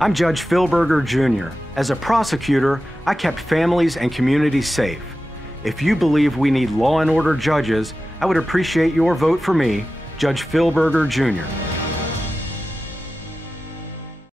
I'm Judge Phil Berger Jr. As a prosecutor, I kept families and communities safe. If you believe we need law and order judges, I would appreciate your vote for me, Judge Phil Berger Jr.